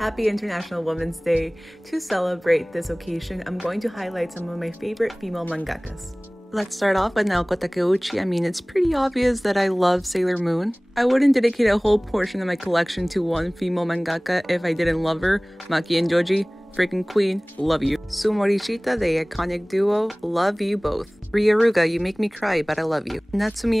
Happy International Women's Day. To celebrate this occasion, I'm going to highlight some of my favorite female mangakas. Let's start off with Naoko Takeuchi. I mean, it's pretty obvious that I love Sailor Moon. I wouldn't dedicate a whole portion of my collection to one female mangaka if I didn't love her. Maki Enjoji, freaking queen, love you. Suu Morishita, the iconic duo, love you both. Rie Aruga, you make me cry, but I love you. Natsumi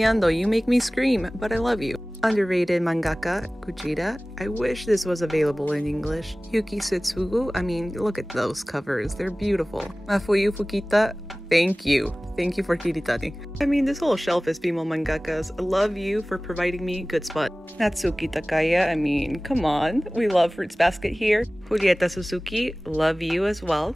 Ando, you make me scream, but I love you. Underrated mangaka, Kujira. I wish this was available in English. Yuki Suetsugu, I mean, look at those covers, they're beautiful. Mafuyu Fukita, thank you. Thank you for Kiritani. I mean, this whole shelf is female mangakas. I love you for providing me good spot. Natsuki Takaya, I mean, come on. We love Fruits Basket here. Julietta Suzuki, love you as well.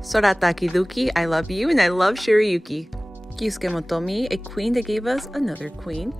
Sorata Akiduki, I love you, and I love Shirayuki. Kyousuke Motomi, a queen that gave us another queen.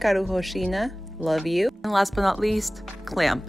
Karuho Shiina, love you. And last but not least, Clamp.